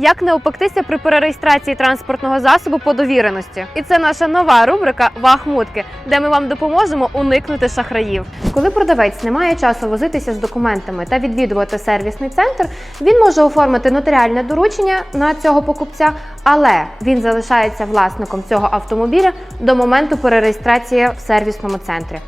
Як не опектися при перереєстрації транспортного засобу по довіреності? І це наша нова рубрика Вахмутки, де ми вам допоможемо уникнути шахраїв. Коли продавець не має часу возитися з документами та відвідувати сервісний центр, він може оформити нотаріальне доручення на цього покупця, але він залишається власником цього автомобіля до моменту перереєстрації в сервісному центрі.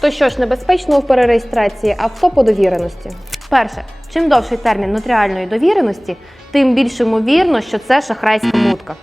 То що ж небезпечно в перереєстрації авто по довіреності? Перше, чим довший термін нотаріальної довіреності, тим більш ймовірно, що це шахрайська мутка.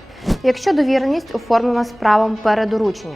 Якщо довіреність оформлена з правом передоручення.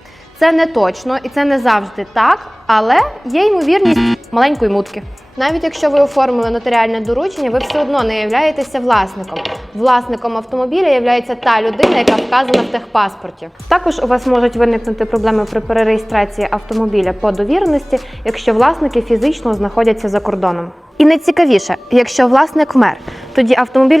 Це не точно і це не завжди так, але є ймовірність маленької мутки. Навіть якщо ви оформили нотаріальне доручення, ви все одно не являєтеся власником. Власником автомобіля є та людина, яка вказана в техпаспорті. Також у вас можуть виникнути проблеми при перереєстрації автомобіля по довіреності, якщо власники фізично знаходяться за кордоном. І найцікавіше, якщо власник вмер, тоді автомобіль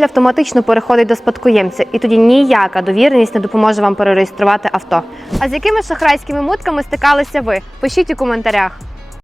автоматично переходить до спадкоємця, і тоді ніяка довіреність не допоможе вам перереєструвати авто. А з якими шахрайськими мутками стикалися ви? Пишіть у коментарях.